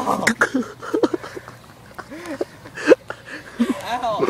Ow! Ow!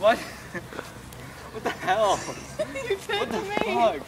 What? What the hell? you did What the me. fuck?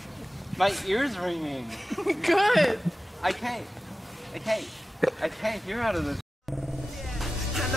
My ear's ringing. Good. I can't. I can't. I can't hear out of this. And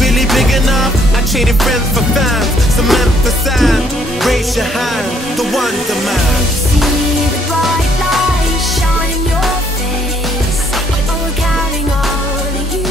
really big enough? I traded friends for fans, some emphasize. Raise your hand, the wonder man. See the bright light shine in your face. We're counting on you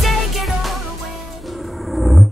take it all away.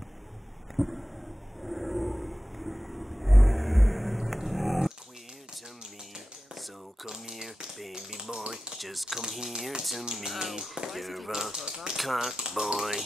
Queer to me, so come here, baby boy, just come here to me. You're a cock boy,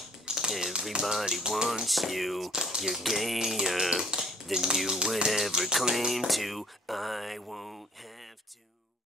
Everybody wants you. You're gayer than you would ever claim to. I want